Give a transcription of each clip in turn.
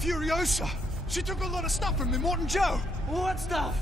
Furiosa. She took a lot of stuff from Immortan Joe. What stuff?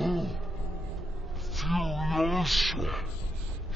Oh, Furiosa.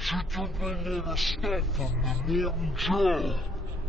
She took a lot of stuff from Immortan Joe.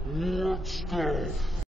What stuff?